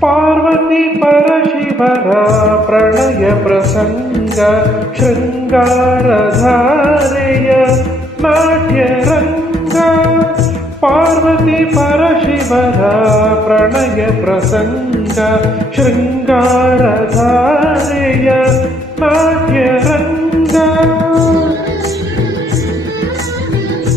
ಪಾರ್ವತಿ ಪರಶಿವರ ಪ್ರಣಯ ಪ್ರಸಂಗ ಶೃಂಗಾರಧಾರೆಯ ನಾಟ್ಯರಂಗ ಪಾರ್ವತಿ ಪರಶಿವರ ಪ್ರಣಯ ಪ್ರಸಂಗ ಶೃಂಗಾರಧಾರೆಯ ನಾಟ್ಯರಂಗ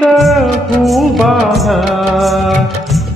ಹೂಡಿದ ಭೂಬಾಣ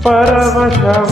ಪರವಶವಾಯಿತು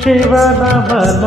ಶಿವನ ಮನ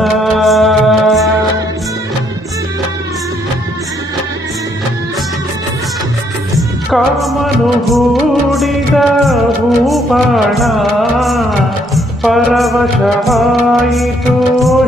ಕಾಮನು ಹೂಡಿದ ಭೂಬಾಣ ಪರವಶವಾಯಿತು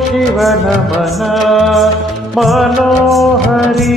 ಶಿವನ ಮನ ಮನೋಹರಿ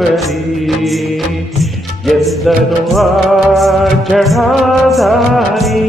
ಹೃದಯೇಶ್ವರಿ ಎಂದನು ಆ ಜಡಾಧಾರಿ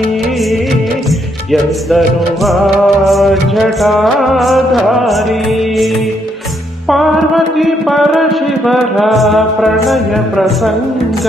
ಎಂದನು ಆ ಜಟಾಧಾರಿ ಪಾರ್ವತಿ ಪರಶಿವರ ಪ್ರಣಯ ಪ್ರಸಂಗ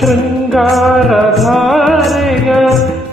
ಶೃಂಗಾರಧಾರೆಯ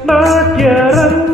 ನಾಟ್ಯರಂಗ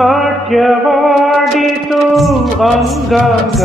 ನಾಟ್ಯವಾಡಿತು ಅಂಗಾಂಗ.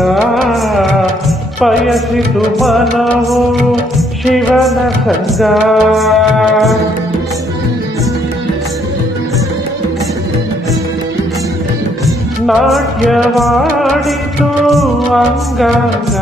ಪಯಸಿತು ಮನವು ಶಿವನ ಸಂಗ. ನಾಟ್ಯವಾಡಿತು ಅಂಗಾಂಗ.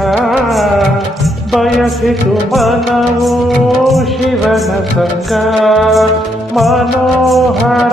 ಬಯಸಿತು ಮನವು ಶಿವನ ಸಂಗ. ಮನೋಹರ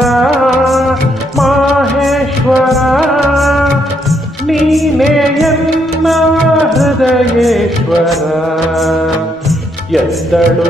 ಎದ್ದಳು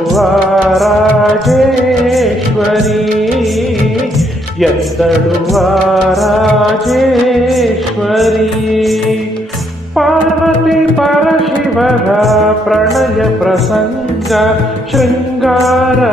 ರಾಜೇಶ್ವರಿ ಎದ್ದಳು ರಾಜೇಶ್ವರಿ ಪಾರ್ವತಿ ಪರಶಿವರ ಪ್ರಣಯ ಪ್ರಸಂಗ ಶೃಂಗಾರಧಾರೆಯ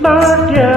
ನಾಟ್ಯರಂಗ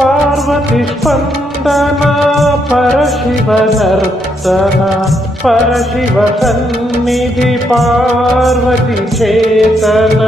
పార్వతి స్పందన పరశివ నర్తన పరశివ సన్నిధి పార్వతి చేతన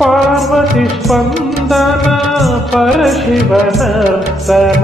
పార్వతి స్పందన పరశివ నర్తన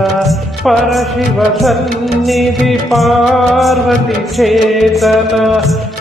పరశివ సన్నిధి పార్వతి చేతన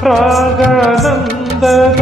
ప్రాగానందద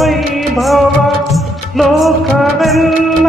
వైభవ లోకమెల్ల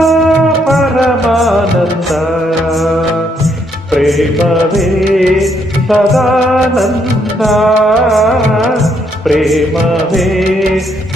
పరమానంద. ప్రేమవే సదానంద. ప్రేమవే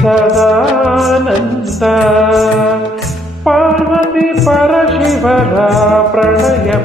సదానంద. పార్వతి పరశివరా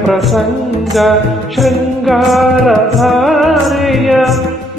प्रसङ्ग शृङ्गारधारय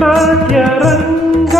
नाट्यरङ्ग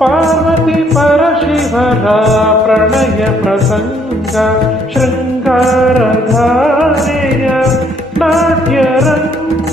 पार्वती परशिवरा प्रणय प्रसङ्ग शृङ्गारधारय नाट्यरङ्ग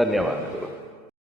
धन्यवादः